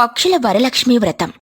పక్షుల వరలక్ష్మి వ్రతం.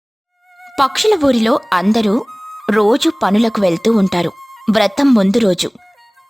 పక్షుల ఊరిలో అందరూ రోజు పనులకు వెళ్తూ ఉంటారు. వ్రతం ముందు రోజు.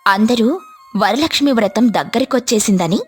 అందరూ వరలక్ష్మి వ్రతం దగ్గరికొచ్చేసిందని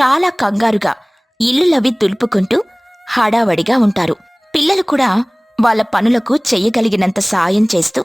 చాలా కంగారుగా ఇల్లులవి దులుపుకుంటూ హడావడిగా ఉంటారు. పిల్లలు కూడా వాళ్ళ పనులకు చెయ్యగలిగినంత సాయం చేస్తూ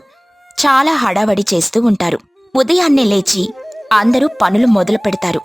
చాలా హడావడి చేస్తూ ఉంటారు. ఉదయాన్నే లేచి అందరూ పనులు మొదలు పెడతారు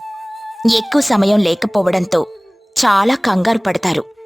ఎక్కువ సమయం లేకపోవడంతో చాలా కంగారు పడతారు.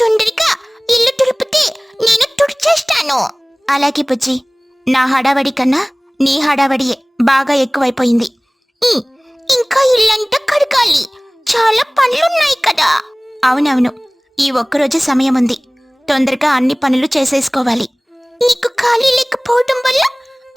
తొందరగా ఇల్లు తుడిపితే నేను తుడిచేస్తాను. అలాగే బుజ్జి నా హడావడి కన్నా నీ హడావడియే బాగా ఎక్కువైపోయింది. ఇంకా ఇల్లంతా కడగాలి. చాలా పనులున్నాయి కదా. అవునవును ఈ ఒక్కరోజు సమయం ఉంది. తొందరగా అన్ని పనులు చేసేసుకోవాలి. నీకు ఖాళీ లేకపోవడం వల్ల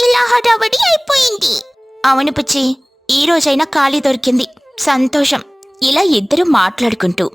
ఇలా హడావడి అయిపోయింది. అవును పుచ్చి ఈ రోజైనా ఖాళీ దొరికింది. సంతోషం. ఇలా ఇద్దరు మాట్లాడుకుంటూ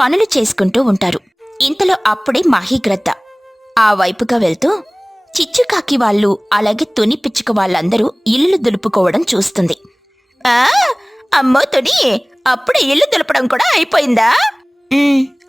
పనులు చేసుకుంటూ ఉంటారు. ఇంతలో అప్పుడే మాహిగ్రద్ద ఆ వైపుగా వెళ్తూ చిచ్చుకాకి వాళ్ళు అలాగే తుని పిచ్చుక వాళ్ళందరూ ఇల్లు దులుపుకోవడం చూస్తుంది. ఆ అమ్మో తుని అప్పుడే ఇల్లు దులపడం కూడా అయిపోయిందా?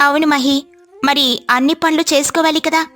అవును మహి. మరి అన్ని పనులు చేసుకోవాలి కదా?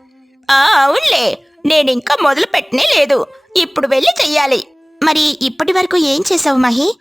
ఆ అవునులే. నేనింకా మొదలు పెట్టనే లేదు. ఇప్పుడు వెళ్ళి చెయ్యాలి. మరి ఇప్పటి వరకు ఏం చేసావు మహి?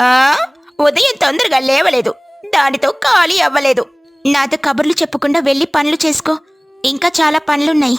ఆ ఉదయం తొందరగా లేవలేదు. దానితో ఖాళీ అవ్వలేదు. నాతో కబుర్లు చెప్పకుండా వెళ్ళి పనులు చేసుకో. ఇంకా చాలా పనులున్నాయి.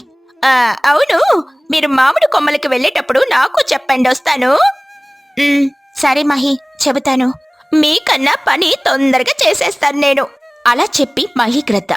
అవును. మీరు మామిడి కొమ్మలకి వెళ్ళేటప్పుడు నాకు చెప్పండి వస్తాను. ఉమ్, సరే మహి చెబుతాను. మీకన్నా పని తొందరగా చేసేస్తాను నేను. అలా చెప్పి మహిగ్రద్ద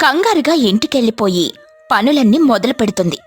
కంగారుగా ఇంటికెళ్ళిపోయి పనులన్నీ మొదలు పెడుతుంది.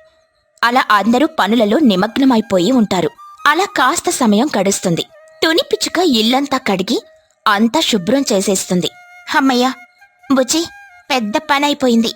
అలా అందరూ పనులలో నిమగ్నమైపోయి ఉంటారు. అలా కాస్త సమయం గడుస్తుంది. తుని పిచ్చుక ఇల్లంతా కడిగి అంతా శుభ్రం చేసేస్తుంది. అమ్మయ్య బుజ్జి పెద్ద పని అయిపోయింది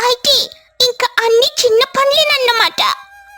అయితే ఇంకా అన్ని చిన్న పనులేనన్నమాట.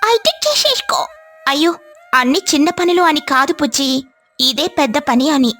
అయితే చేసేసుకో. అయ్యో అన్ని చిన్న పనులు అని కాదు బుజ్జి. ఇదే పెద్ద పని అని.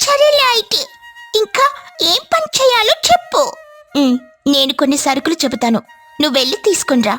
సరేలే అయితే. ఇంకా ఏం పని చేయాలో చెప్పు. నేను కొన్ని సరుకులు చెబుతాను. నువ్వు వెళ్ళి తీసుకునిరా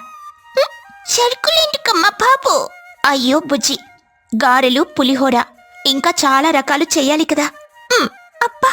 సరుకులేందుకమ్మా బాబు? అయ్యో బుజ్జి గారెలు పులిహోర ఇంకా చాలా రకాలు చెయ్యాలి కదా. అబ్బా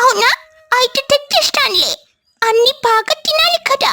అవునా? అయితే తెచ్చిస్తానులే. అన్ని బాగా తినాలి కదా.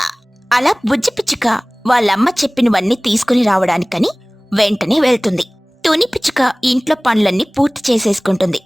అలా బుజ్జి పిచ్చుక వాళ్ళమ్మ చెప్పినవన్నీ తీసుకుని రావడానికని వెంటనే వెళ్తుంది. తుని పిచ్చుక ఇంట్లో పనులన్నీ పూర్తి చేసేసుకుంటుంది.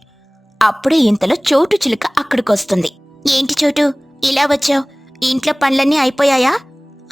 అప్పుడే ఇంతలో చోటు చిలుక అక్కడికొస్తుంది. ఏంటి చోటు? ఇలా వచ్చావు? ఇంట్లో పనులన్నీ అయిపోయాయా?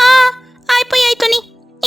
ఆ అయిపోయాయి తుని.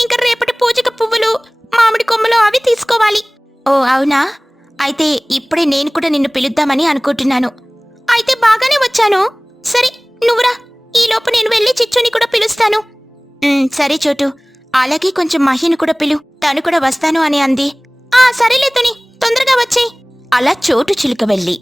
ఇంకా రేపటి పూజక పువ్వులు మామిడి కొమ్మలు అవి తీసుకోవాలి. ఓ అవునా? అయితే ఇప్పుడే నేను కూడా నిన్ను పిలుద్దామని అనుకుంటున్నాను. అయితే బాగానే వచ్చాను. సరే నువ్వురా ఈలోపు నేను వెళ్ళి చిచ్చుని కూడా పిలుస్తాను. సరే చోటు. అలాగే కొంచెం మహిని కూడా పిలు. తను కూడా వస్తాను అని అంది. ఆ సరేలే తుని. తొందరగా వచ్చేయి. అలా చోటు చిలుక వెళ్ళి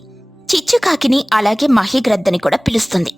చిచ్చుకాకిని అలాగే మహిగ్రద్దని కూడా పిలుస్తుంది.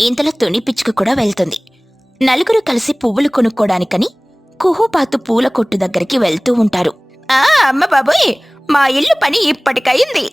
ఇంతలో తుని పిచ్చుక కూడా వెళ్తుంది. నలుగురు కలిసి పువ్వులు కొనుక్కోడానికని కుహుపాతు పూల కొట్టు దగ్గరికి వెళ్తూ ఉంటారు. ఆ అమ్మ బాబోయ్ మా ఇల్లు పని ఇప్పటికయింది.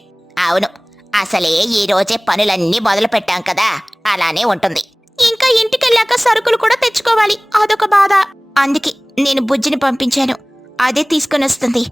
అవును. అసలే ఈ రోజే పనులన్నీ మొదలు పెట్టాం కదా. అలానే ఉంటుంది. ఇంకా ఇంటికెళ్ళాక సరుకులు కూడా తెచ్చుకోవాలి. అదొక బాధ. అందుకే నేను బుజ్జిని పంపించాను. అదే తీసుకుని వస్తుంది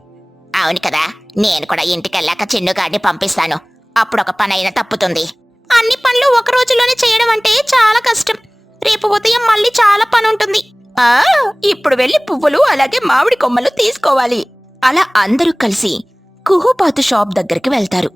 అవును కదా. నేను కూడా ఇంటికెళ్ళాక చిన్నుగాడిని పంపిస్తాను. అప్పుడు ఒక పని అయినా తప్పుతుంది. అన్ని పనులు ఒక రోజులోనే చేయడం అంటే చాలా కష్టం. రేపు ఉదయం మళ్ళీ చాలా పని ఉంటుంది. ఆ ఇప్పుడు వెళ్ళి పువ్వులు అలాగే మామిడి కొమ్మలు తీసుకోవాలి. అలా అందరూ కలిసి కుహుపాతు షాప్ దగ్గరికి వెళ్తారు.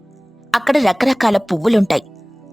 అక్కడ రకరకాల పువ్వులుంటాయి.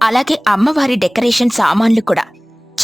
అలాగే అమ్మవారి డెకరేషన్ సామాన్లు కూడా.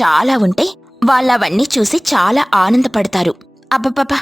చాలా ఉంటే వాళ్ళవన్నీ చూసి చాలా ఆనందపడతారు. అబ్బబ్బబ్బా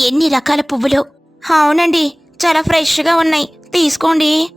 ఎన్ని రకాల పువ్వులు? అవునండి చాలా ఫ్రెష్గా ఉన్నాయి. తీసుకోండి.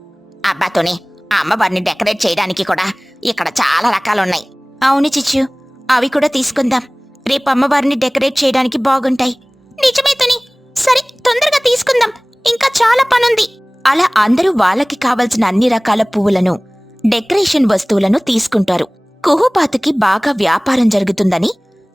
అబ్బాతోని అమ్మవారిని డెకరేట్ చేయడానికి కూడా ఇక్కడ చాలా రకాలున్నాయి. అవును చిచ్చు అవి కూడా తీసుకుందాం. రేపు అమ్మవారిని డెకరేట్ చేయడానికి బాగుంటాయి. నిజమే తుని సరే తొందరగా తీసుకుందాం. ఇంకా చాలా పనుంది. అలా అందరూ వాళ్ళకి కావలసిన అన్ని రకాల పువ్వులను డెకరేషన్ వస్తువులను తీసుకుంటారు. కుహుపాతుకి బాగా వ్యాపారం జరుగుతుందని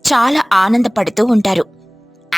చాలా ఆనందపడుతూ ఉంటారు.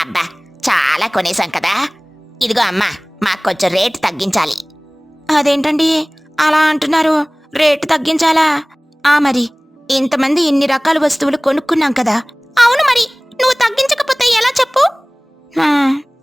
అబ్బా చాలా కొనేసాం కదా. ఇదిగో అమ్మా మాకు కొంచెం రేటు తగ్గించాలి. అదేంటండి? అలా అంటున్నారు. రేటు తగ్గించాలా? ఆ మరి ఇంతమంది ఇన్ని రకాల వస్తువులు కొనుక్కున్నాం కదా. అవును మరి నువ్వు తగ్గించకపోతే ఎలా చెప్పు?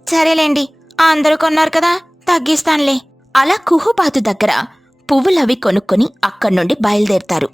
సరేలేండి. అందరూ కొన్నారు కదా తగ్గిస్తానులే. అలా కుహుబాతు దగ్గర పువ్వులవి కొనుక్కొని అక్కడి నుండి బయలుదేరతారు.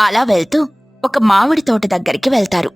అలా వెళ్తూ ఒక మామిడి తోట దగ్గరికి వెళ్తారు.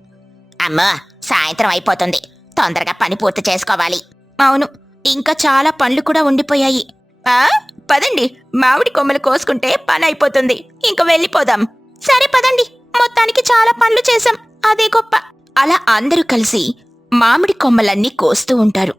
అమ్మా సాయంత్రం అయిపోతుంది. తొందరగా పని పూర్తి చేసుకోవాలి. అవును ఇంకా చాలా పనులు కూడా ఉండిపోయాయి. ఆ? పదండి మామిడి కొమ్మలు కోసుకుంటే పని అయిపోతుంది. ఇంక వెళ్ళిపోదాం. సరే పదండి. మొత్తానికి చాలా పనులు చేశాం. అదే గొప్ప. అలా అందరూ కలిసి మామిడి కొమ్మలన్నీ కోస్తూ ఉంటారు.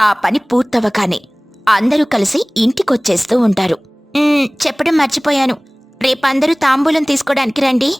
ఆ పని పూర్తవగానే అందరూ కలిసి ఇంటికొచ్చేస్తూ ఉంటారు. చెప్పడం మర్చిపోయాను. రేపందరూ తాంబూలం తీసుకోవడానికి రండి.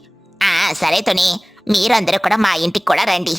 సరే తుని మీరందరూ కూడా మా ఇంటికి కూడా రండి.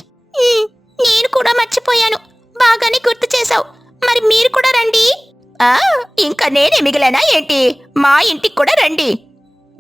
నేను కూడా మర్చిపోయాను. బాగానే గుర్తు చేశావు. మరి మీరు కూడా రండి. ఆ ఇంకా నేనే మిగిలేనా ఏంటి? మా ఇంటికి కూడా రండి.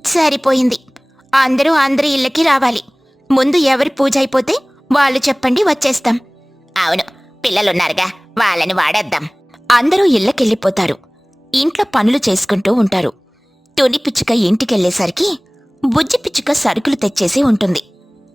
సరిపోయింది. అందరూ అందరి ఇళ్ళకి రావాలి. ముందు ఎవరి పూజ అయిపోతే వాళ్ళు చెప్పండి వచ్చేస్తాం. అవును పిల్లలున్నారుగా వాళ్ళని వాడేద్దాం. అందరూ ఇళ్ళకెళ్ళిపోతారు. ఇంట్లో పనులు చేసుకుంటూ ఉంటారు. తుని పిచ్చుక ఇంటికెళ్ళేసరికి బుజ్జి పిచ్చుక సరుకులు తెచ్చేసి ఉంటుంది.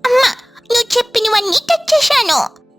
అమ్మా నువ్వు చెప్పినవన్నీ తెచ్చేశాను.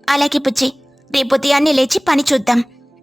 అలాగే బుజ్జి రేపు ఉదయాన్నే లేచి పని చూద్దాం.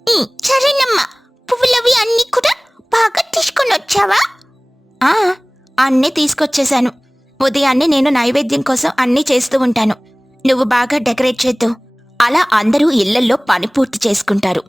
ఉమ్, సరేనమ్మా పువ్వులవి అన్నీ కూడా బాగా తీసుకొని వచ్చావా ఆ అన్నీ తీసుకొచ్చేశాను. ఉదయాన్నే నేను నైవేద్యం కోసం అన్నీ చేస్తూ ఉంటాను. నువ్వు బాగా డెకరేట్ చేద్దు. అలా అందరూ ఇళ్ళల్లో పని పూర్తి చేసుకుంటారు.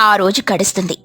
ఆ రోజు గడుస్తుంది.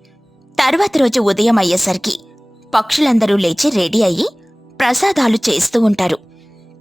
తర్వాత రోజు ఉదయం అయ్యేసరికి పక్షులందరూ లేచి రెడీ అయ్యి ప్రసాదాలు చేస్తూ ఉంటారు.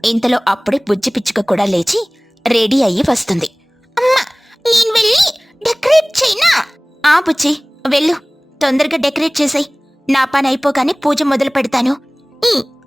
ఇంతలో అప్పుడే బుజ్జి పిచ్చుక కూడా లేచి రెడీ అయ్యి వస్తుంది. అమ్మా నేను వెళ్ళి డెకరేట్ చేయనా? ఆ బుజ్జి వెళ్ళు. తొందరగా డెకరేట్ చేసాయి. నా పని అయిపోగానే పూజ మొదలు పెడతాను.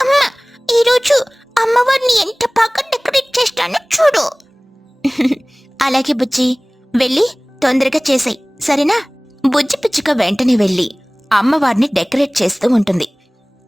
అమ్మా ఈరోజు అమ్మవారిని ఎంత బాగా డెకరేట్ చేస్తానో చూడు. అలాగే బుజ్జి వెళ్ళి తొందరగా చేసాయి. సరేనా? బుజ్జి పిచ్చుక వెంటనే వెళ్ళి అమ్మవారిని డెకరేట్ చేస్తూ ఉంటుంది.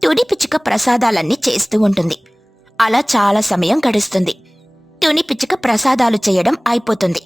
తుని పిచ్చుక ప్రసాదాలన్నీ చేస్తూ ఉంటుంది. అలా చాలా సమయం గడుస్తుంది. తుని పిచ్చుక ప్రసాదాలు చేయడం అయిపోతుంది.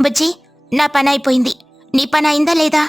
బుజ్జి నా పని అయిపోయింది. నీ పని అయిందా లేదా?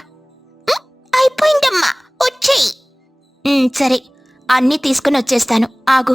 అయిపోయిందమ్మా. వచ్చేయి. సరే. అన్నీ తీసుకుని వచ్చేస్తాను. ఆగు.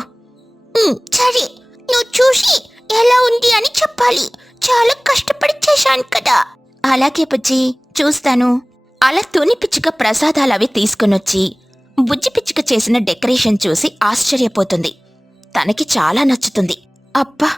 సరే. నువ్వు చూసి ఎలా ఉంది అని చెప్పాలి. చాలా కష్టపడి చేశాను కదా. అలాగే బుజ్జి చూస్తాను. అలా తుని పిచ్చుక ప్రసాదాలు అవి తీసుకునొచ్చి బుజ్జి పిచ్చుక చేసిన డెకరేషన్ చూసి ఆశ్చర్యపోతుంది. తనకి చాలా నచ్చుతుంది. అబ్బా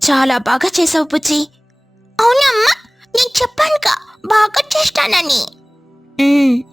చాలా బాగా చేసావు బుజ్జి. అవునమ్మా నేను చెప్పానుగా బాగా చేస్తానని.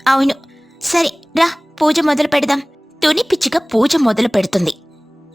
అవును. సరే రా పూజ మొదలు పెడదాం. తుని పిచ్చుక పూజ మొదలు పెడుతుంది.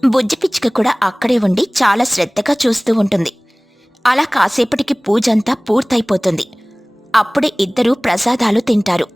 బుజ్జి పిచ్చుక కూడా అక్కడే ఉండి చాలా శ్రద్ధగా చూస్తూ ఉంటుంది. అలా కాసేపటికి పూజంతా పూర్తయిపోతుంది. అప్పుడే ఇద్దరూ ప్రసాదాలు తింటారు.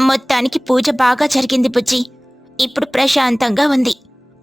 మొత్తానికి పూజ బాగా జరిగింది బుజ్జి. ఇప్పుడు ప్రశాంతంగా ఉంది.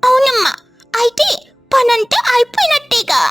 అవునమ్మా అయితే పనంతా అయిపోయినట్టేగా.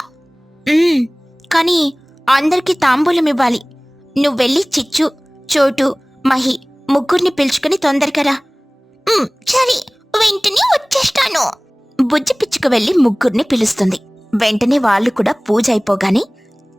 కానీ అందరికీ తాంబూలం ఇవ్వాలి. నువ్వు వెళ్ళి చిచ్చు చోటు మహి ముగ్గురిని పిలుచుకుని తొందరగా రా. సరే వెంటనే వచ్చేస్తాను. బుజ్జి పిచ్చుక వెళ్ళి ముగ్గురిని పిలుస్తుంది. వెంటనే వాళ్ళు కూడా పూజ అయిపోగానే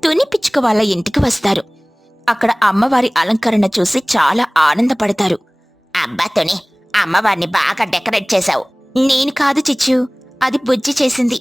తుని పిచ్చుక వాళ్ళ ఇంటికి వస్తారు. అక్కడ అమ్మవారి అలంకరణ చూసి చాలా ఆనందపడతారు. అబ్బా అమ్మవారిని బాగా డెకరేట్ చేశావు. నేను కాదు చిచ్చు అది బుజ్జి చేసింది.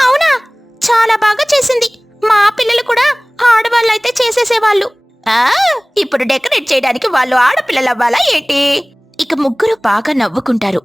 అవునా? చాలా బాగా చేసింది. మా పిల్లలు కూడా ఆడవాళ్ళైతే చేసేసేవాళ్ళు. ఆ? ఇప్పుడు డెకరేట్ చేయడానికి వాళ్ళు ఆడపిల్లలు అవ్వాలా ఏంటి? ఇక ముగ్గురు బాగా నవ్వుకుంటారు.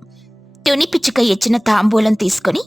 తుని పిచ్చుక ఇచ్చిన తాంబూలం తీసుకుని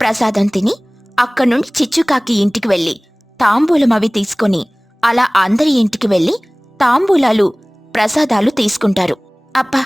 ప్రసాదం తిని అక్కడి నుండి చిచ్చుకాకి ఇంటికి వెళ్ళి తాంబూలం అవి తీసుకొని అలా అందరి ఇంటికి వెళ్ళి తాంబూలాలు ప్రసాదాలు తీసుకుంటారు. అబ్బా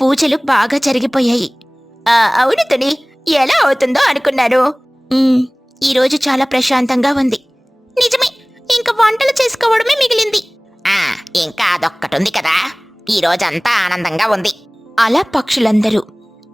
పూజలు బాగా జరిగిపోయాయి. అవును తుని ఎలా అవుతుందో అనుకున్నారు. ఈరోజు చాలా ప్రశాంతంగా ఉంది. నిజమే ఇంకా వంటలు చేసుకోవడమే మిగిలింది. ఇంకా అదొక్కటుంది కదా. ఈ ఆనందంగా ఉంది. అలా పక్షులందరూ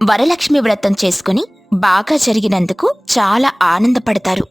వరలక్ష్మి వ్రతం చేసుకుని బాగా జరిగినందుకు చాలా ఆనందపడతారు.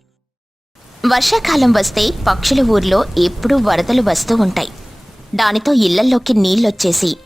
వర్షాకాలం వస్తే పక్షుల ఊర్లో ఎప్పుడూ వరదలు వస్తూ ఉంటాయి. దానితో ఇళ్ళల్లోకి నీళ్ళొచ్చేసి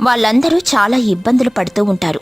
వాళ్ళందరూ చాలా ఇబ్బందులు పడుతూ ఉంటారు.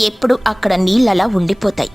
ఎప్పుడు అక్కడ నీళ్ళలా ఉండిపోతాయి.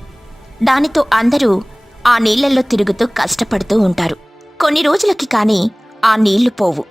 దానితో అందరూ ఆ నీళ్ళల్లో తిరుగుతూ కష్టపడుతూ ఉంటారు. కొన్ని రోజులకి కానీ ఆ నీళ్ళు పోవు.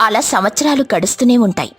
అలా సంవత్సరాలు గడుస్తూనే ఉంటాయి.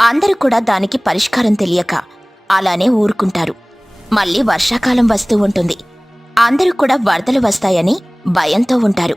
అందరూ కూడా దానికి పరిష్కారం తెలియక అలానే ఊరుకుంటారు. మళ్ళీ వర్షాకాలం వస్తూ ఉంటుంది. అందరూ కూడా వరదలు వస్తాయని భయంతో ఉంటారు.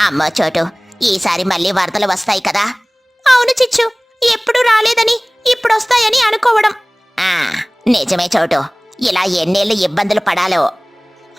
అమ్మో చోటు ఈసారి మళ్ళీ వరదలు వస్తాయి కదా. అవును చిచ్చు ఎప్పుడు రాలేదని ఇప్పుడొస్తాయని అనుకోవడం. ఆ నిజమే చోటు ఇలా ఎన్నేళ్ళు ఇబ్బందులు పడాలో.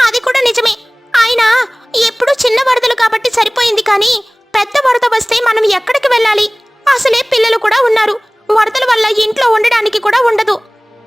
అది కూడా నిజమే అయినా ఎప్పుడు చిన్న వరదలు కాబట్టి సరిపోయింది కానీ పెద్ద వరద వస్తే మనం ఎక్కడికి వెళ్ళాలి? అసలే పిల్లలు కూడా ఉన్నారు వరదల వల్ల ఇంట్లో ఉండడానికి కూడా ఉండదు.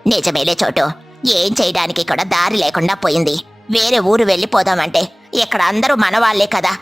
నిజమేలే చోటు ఏం చేయడానికి కూడా దారి లేకుండా పోయింది. వేరే ఊరు వెళ్ళిపోదామంటే ఇక్కడ అందరూ మనవాళ్ళే కదా.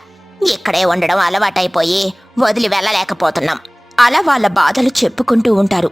ఇక్కడే ఉండడం అలవాటైపోయి వదిలి వెళ్ళలేకపోతున్నాం. అలా వాళ్ళ బాధలు చెప్పుకుంటూ ఉంటారు.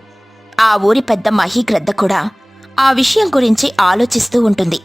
ఆ ఊరి పెద్ద మహీగ్రద్ద కూడా ఆ విషయం గురించి ఆలోచిస్తూ ఉంటుంది.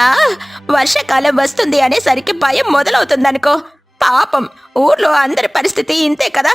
ఆ వర్షాకాలం వస్తుంది అనేసరికి భయం మొదలవుతుందనుకో. పాపం ఊర్లో అందరి పరిస్థితి ఇంతే కదా.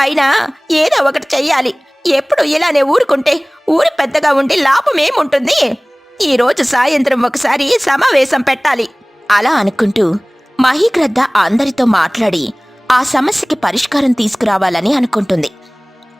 అయినా ఏదో ఒకటి చెయ్యాలి. ఎప్పుడు ఇలానే ఊరుకుంటే ఊరు పెద్దగా ఉండి లాభం ఏముంటుంది? ఈరోజు సాయంత్రం ఒకసారి సమావేశం పెట్టాలి. అలా అనుకుంటూ మహీగ్రద్ద అందరితో మాట్లాడి ఆ సమస్యకి పరిష్కారం తీసుకురావాలని అనుకుంటుంది.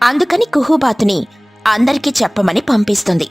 అందుకని కుహుబాతుని అందరికీ చెప్పమని పంపిస్తుంది.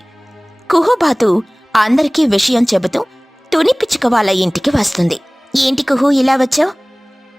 కుహుబాతు అందరికీ విషయం చెబుతూ తుని పిచ్చుక వాళ్ళ ఇంటికి వస్తుంది. ఏంటి కుహు ఇలా వచ్చావు?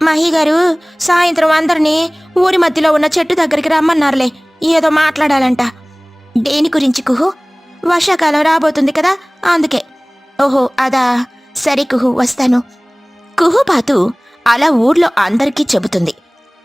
మహి గారు సాయంత్రం అందరినీ ఊరి మధ్యలో ఉన్న చెట్టు దగ్గరికి రమ్మన్నారులే. ఏదో మాట్లాడాలంట. దేని గురించి కుహు? వర్షాకాలం రాబోతుంది కదా అందుకే. ఓహో అదా? సరే కుహు వస్తాను. కుహుబాతు అలా ఊర్లో అందరికీ చెబుతుంది.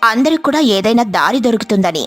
అందరూ కూడా ఏదైనా దారి దొరుకుతుందని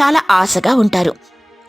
చాలా ఆశగా ఉంటారు.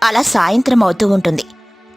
అలా సాయంత్రం అవుతూ ఉంటుంది.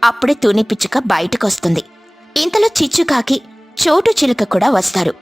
అప్పుడే తుని పిచ్చుక బయటకొస్తుంది. ఇంతలో చిచ్చుకాకి చోటు చిలుక కూడా వస్తారు.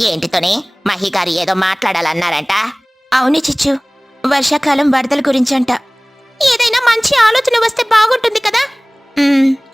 ఏంటితోనే మహిగారు ఏదో మాట్లాడాలన్నారంట? అవును చిచ్చు. వర్షాకాలం వరదల గురించంట. ఏదైనా మంచి ఆలోచన వస్తే బాగుంటుంది కదా?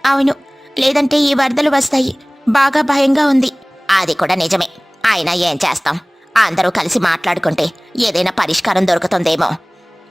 అవును. లేదంటే ఈ వరదలు వస్తాయి. బాగా భయంగా ఉంది. అది కూడా నిజమే. అయినా ఏం చేస్తాం? అందరూ కలిసి మాట్లాడుకుంటే ఏదైనా పరిష్కారం దొరుకుతుందేమో.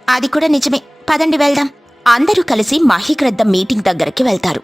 అది కూడా నిజమే. పదండి వెళ్దాం. అందరూ కలిసి మహిగ్రద్ద మీటింగ్ దగ్గరికి వెళ్తారు.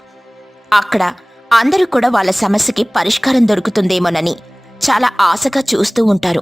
అక్కడ అందరూ కూడా వాళ్ళ సమస్యకి పరిష్కారం దొరుకుతుందేమోనని చాలా ఆశగా చూస్తూ ఉంటారు.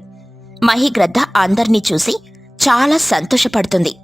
మహిగ్రద్ద అందర్నీ చూసి చాలా సంతోషపడుతుంది.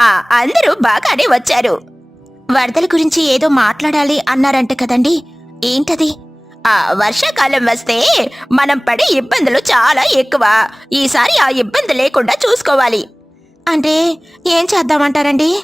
ఆ అందరూ బాగానే వచ్చారు. వరదల గురించి ఏదో మాట్లాడాలి అన్నారంట కదండి. ఏంటది? ఆ వర్షాకాలం వస్తే మనం పడే ఇబ్బందులు చాలా ఎక్కువ. ఈసారి ఆ ఇబ్బంది లేకుండా చూసుకోవాలి. అంటే ఏం చేద్దామంటారండి?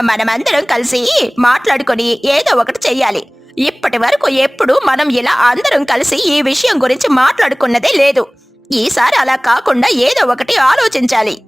మనమందరం కలిసి మాట్లాడుకొని ఏదో ఒకటి చెయ్యాలి. ఇప్పటి వరకు ఎప్పుడు మనం ఇలా అందరం కలిసి ఈ విషయం గురించి మాట్లాడుకున్నదే లేదు. ఈసారి అలా కాకుండా ఏదో ఒకటి ఆలోచించాలి.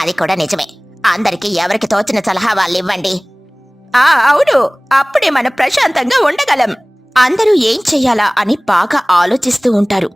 అది కూడా నిజమే. అందరికి ఎవరికి తోచిన సలహా వాళ్ళు ఇవ్వండి ఆ అవును. అప్పుడే మనం ప్రశాంతంగా ఉండగలం. అందరూ ఏం చెయ్యాలా అని బాగా ఆలోచిస్తూ ఉంటారు.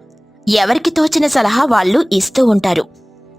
ఎవరికి తోచిన సలహా వాళ్ళు ఇస్తూ ఉంటారు.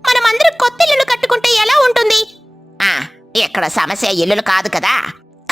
మనమందరం కొత్త ఇల్లులు కట్టుకుంటే ఎలా ఉంటుంది? ఆ ఇక్కడ సమస్య ఇల్లులు కాదు కదా.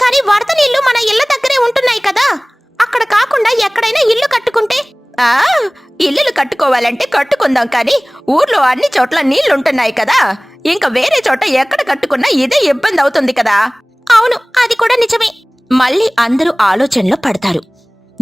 కానీ వరద నీళ్ళు మన ఇళ్ళ దగ్గరే ఉంటున్నాయి కదా. అక్కడ కాకుండా ఎక్కడైనా ఇల్లు కట్టుకుంటే? ఆ ఇల్లులు కట్టుకోవాలంటే కట్టుకుందాం కానీ ఊర్లో అన్ని చోట్ల నీళ్ళుంటున్నాయి కదా. ఇంకా వేరే చోట ఎక్కడ కట్టుకున్నా ఇదే ఇబ్బంది అవుతుంది కదా. అవును అది కూడా నిజమే. మళ్ళీ అందరూ ఆలోచనలో పడతారు.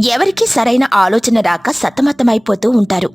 ఎవరికి సరైన ఆలోచన రాక సతమతమైపోతూ ఉంటారు.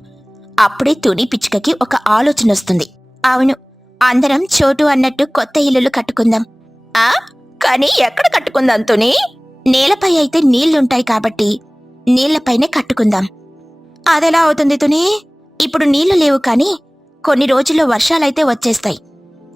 అప్పుడే తుని పిచ్చుకకి ఒక ఆలోచన వస్తుంది. అవును అందరం చోటు అన్నట్టు కొత్త ఇల్లులు కట్టుకుందాం. ఆ? కానీ ఎక్కడ కట్టుకుందాం తుని? నేలపై అయితే నీళ్ళుంటాయి కాబట్టి నీళ్ళపైనే కట్టుకుందాం. అదెలా అవుతుంది తుని? ఇప్పుడు నీళ్ళు లేవు కానీ కొన్ని రోజుల్లో వర్షాలైతే వచ్చేస్తాయి.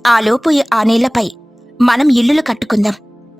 ఆ లోపు ఆ నీళ్ళపై మనం ఇల్లులు కట్టుకుందాం.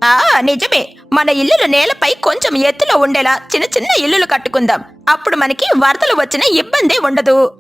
ఆ నిజమే. మన ఇల్లులు నేలపై కొంచెం ఎత్తులో ఉండేలా చిన్న చిన్న ఇల్లులు కట్టుకుందాం. అప్పుడు మనకి వరదలు వచ్చిన ఇబ్బందే ఉండదు.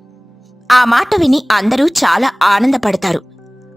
ఆ మాట విని అందరూ చాలా ఆనందపడతారు.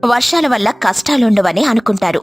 వర్షాల వల్ల కష్టాలుండవని అనుకుంటారు.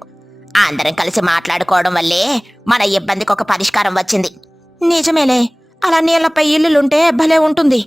అందరం కలిసి మాట్లాడుకోవడం వల్లే మన ఇబ్బందికి ఒక పరిష్కారం వచ్చింది. నిజమేలే. అలా నీళ్ళపై ఇల్లులుంటే భలే ఉంటుంది.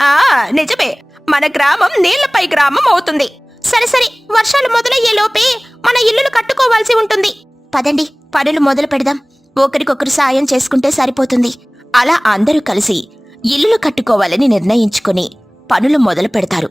ఆ నిజమే. మన గ్రామం నీళ్ళపై గ్రామం అవుతుంది. సరే సరే. వర్షాలు మొదలయ్యే లోపే మన ఇల్లులు కట్టుకోవాల్సి ఉంటుంది. పదండి పనులు మొదలు పెడదాం. ఒకరికొకరు సాయం చేసుకుంటే సరిపోతుంది. అలా అందరూ కలిసి ఇల్లులు కట్టుకోవాలని నిర్ణయించుకుని పనులు మొదలు పెడతారు.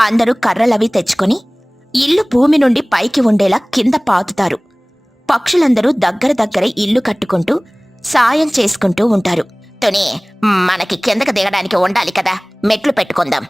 అందరూ కర్రలవి తెచ్చుకొని ఇల్లు భూమి నుండి పైకి ఉండేలా కింద పాతుతారు. పక్షులందరూ దగ్గర దగ్గరే ఇల్లు కట్టుకుంటూ సాయం చేసుకుంటూ ఉంటారు. తుని మనకి కిందకి దిగడానికి ఉండాలి కదా. మెట్లు పెట్టుకుందాం.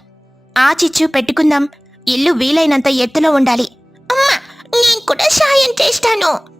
ఆ చిచ్చు పెట్టుకుందాం. ఇల్లు వీలైనంత ఎత్తులో ఉండాలి. అమ్మా నేను కూడా సాయం చేస్తాను.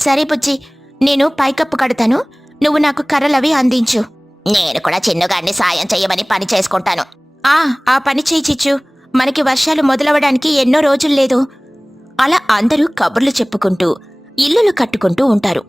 సరే బుజ్జి. నేను పైకప్పు కడతాను. నువ్వు నాకు కర్రలవి అందించు. నేను కూడా చిన్నగాన్ని సాయం చెయ్యమని పని చేసుకుంటాను. ఆ ఆ పని చేయి చిచ్చు. మనకి వర్షాలు మొదలవడానికి ఎన్నో రోజులు లేదు. అలా అందరూ కబుర్లు చెప్పుకుంటూ ఇల్లులు కట్టుకుంటూ ఉంటారు.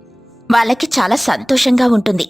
వాళ్ళకి చాలా సంతోషంగా ఉంటుంది.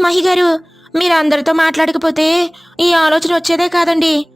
మహిగారు మీరు అందరితో మాట్లాడకపోతే ఈ ఆలోచన వచ్చేదే కాదండి.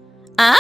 ఆ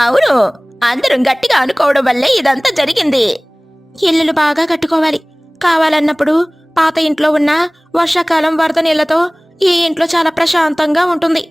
అవును. అందరం గట్టిగా అనుకోవడం వల్లే ఇదంతా జరిగింది. ఇల్లులు బాగా కట్టుకోవాలి. కావాలన్నప్పుడు పాత ఇంట్లో ఉన్న వర్షాకాలం వరద నీళ్ళతో ఈ ఇంట్లో చాలా ప్రశాంతంగా ఉంటుంది.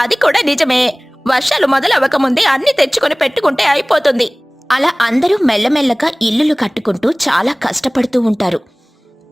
అది కూడా నిజమే. వర్షాలు మొదలవ్వకముందే అన్ని తెచ్చుకొని పెట్టుకుంటే అయిపోతుంది. అలా అందరూ మెల్లమెల్లగా ఇల్లులు కట్టుకుంటూ చాలా కష్టపడుతూ ఉంటారు.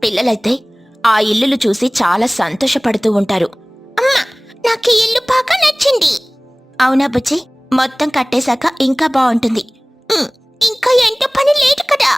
పిల్లలైతే ఆ ఇల్లులు చూసి చాలా సంతోషపడుతూ ఉంటారు. అమ్మా నాకు ఇల్లు బాగా నచ్చింది. అవునా బుజ్జి? మొత్తం కట్టేశాక ఇంకా బాగుంటుంది. ఇంకా ఎంతో పని లేదు కదా.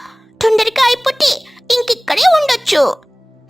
తొందరగా అయిపోతే ఇంకిక్కడే ఉండొచ్చు.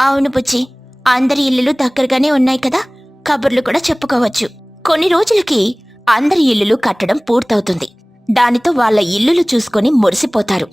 అవును బుజ్జి అందరి ఇల్లులు దగ్గరగానే ఉన్నాయి కదా కబుర్లు కూడా చెప్పుకోవచ్చు. కొన్ని రోజులకి అందరి ఇల్లులు కట్టడం పూర్తవుతుంది. దానితో వాళ్ళ ఇల్లులు చూసుకొని మురిసిపోతారు.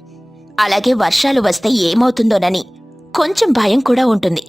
అలాగే వర్షాలు వస్తే ఏమవుతుందోనని కొంచెం భయం కూడా ఉంటుంది.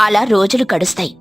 అలా రోజులు గడుస్తాయి.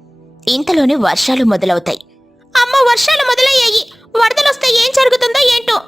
ఇంతలోనే వర్షాలు మొదలవుతాయి. అమ్మ వర్షాలు మొదలయ్యాయి. వరదలొస్తే ఏం జరుగుతుందో ఏంటో?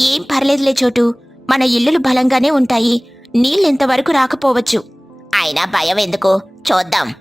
ఏం పర్లేదులే చోటు. మన ఇల్లులు బలంగానే ఉంటాయి. నీళ్ళింతవరకు రాకపోవచ్చు? అయినా భయం ఎందుకు? చూద్దాం.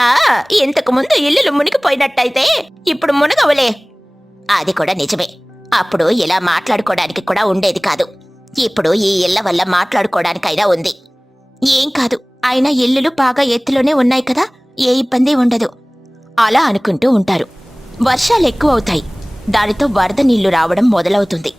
ఆ ఇంతకు ముందు ఇల్లులు మునిగిపోయినట్టయితే ఇప్పుడు మునగవులే. అది కూడా నిజమే. అప్పుడు ఇలా మాట్లాడుకోవడానికి కూడా ఉండేది కాదు. ఇప్పుడు ఈ ఇళ్ళ వల్ల మాట్లాడుకోవడానికైనా ఉంది. ఏం కాదు. అయినా ఇల్లులు బాగా ఎత్తులోనే ఉన్నాయి కదా. ఏ ఇబ్బంది ఉండదు. అలా అనుకుంటూ ఉంటారు. వర్షాలు ఎక్కువ అవుతాయి దానితో వరద నీళ్ళు రావడం మొదలవుతుంది.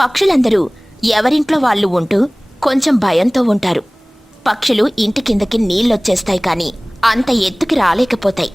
పక్షులందరూ ఎవరింట్లో వాళ్ళు ఉంటూ కొంచెం భయంతో ఉంటారు. పక్షులు ఇంటి కిందకి నీళ్ళొచ్చేస్తాయి కానీ అంత ఎత్తుకి రాలేకపోతాయి.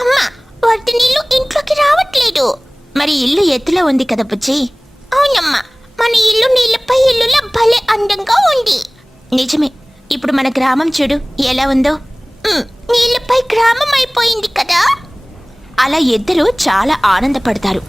అమ్మా వరద నీళ్ళు ఇంట్లోకి రావట్లేదు. మరి ఇల్లు ఎత్తులో ఉంది కదా బుజ్జి? అవునమ్మా మన ఇల్లు నీళ్ళపై ఇల్లులా భలే అందంగా ఉంది. నిజమే. ఇప్పుడు మన గ్రామం చూడు ఎలా ఉందో? ఉమ్, నీళ్ళపై గ్రామం అయిపోయింది కదా? అలా ఇద్దరూ చాలా ఆనందపడతారు.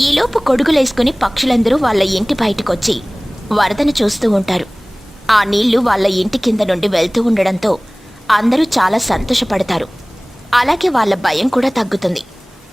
ఈలోపు కొడుకులేసుకుని పక్షులందరూ వాళ్ళ ఇంటి బయటకొచ్చి వరదను చూస్తూ ఉంటారు. ఆ నీళ్ళు వాళ్ళ ఇంటి కింద నుండి వెళ్తూ ఉండడంతో అందరూ చాలా సంతోషపడతారు. అలాగే వాళ్ళ భయం కూడా తగ్గుతుంది.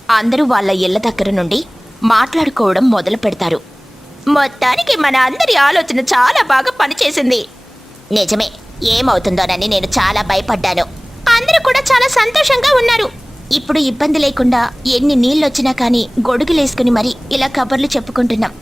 అందరూ వాళ్ళ ఇళ్ళ దగ్గర నుండి మాట్లాడుకోవడం మొదలు పెడతారు. మొత్తానికి మన అందరి ఆలోచన చాలా బాగా పనిచేసింది. నిజమే ఏమవుతుందోనని నేను చాలా భయపడ్డాను. అందరూ కూడా చాలా సంతోషంగా ఉన్నారు. ఇప్పుడు ఇబ్బంది లేకుండా ఎన్ని నీళ్ళొచ్చినా కానీ గొడుగులేసుకుని మరి ఇలా కబుర్లు చెప్పుకుంటున్నాం.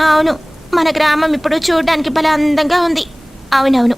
అవును మన గ్రామం ఇప్పుడు చూడడానికి భలే అందంగా ఉంది. అవునవును.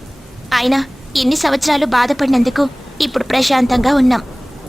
అయినా ఇన్ని సంవత్సరాలు బాధపడినందుకు ఇప్పుడు ప్రశాంతంగా ఉన్నాం.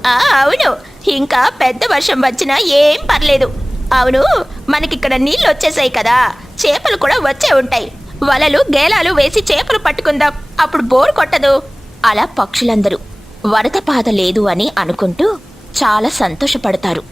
ఆ, అవును. ఇంకా పెద్ద వర్షం వచ్చినా ఏం పర్లేదు. అవును మనకిక్కడ నీళ్ళు వచ్చేసాయి కదా. చేపలు కూడా వచ్చే ఉంటాయి. వలలు గేలాలు వేసి చేపలు పట్టుకుందాం. అప్పుడు బోర్ కొట్టదు. అలా పక్షులందరూ వరద బాధ లేదు అని అనుకుంటూ చాలా సంతోషపడతారు.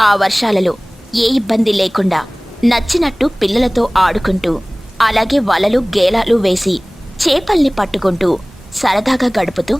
ఆ వర్షాలలో ఏ ఇబ్బంది లేకుండా నచ్చినట్టు పిల్లలతో ఆడుకుంటూ అలాగే వలలు గేలాలు వేసి చేపల్ని పట్టుకుంటూ సరదాగా గడుపుతూ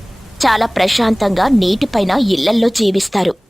చాలా ప్రశాంతంగా నీటిపైన ఇళ్ళల్లో జీవిస్తారు.